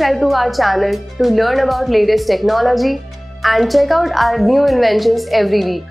Subscribe to our channel to learn about latest technology and check out our new inventions every week.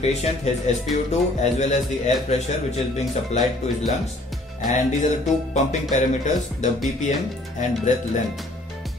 Patient his SpO2 as well as the air pressure which is being supplied to his lungs and these are the two pumping parameters the BPM and breath length.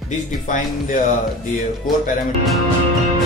These define the, the core parameters.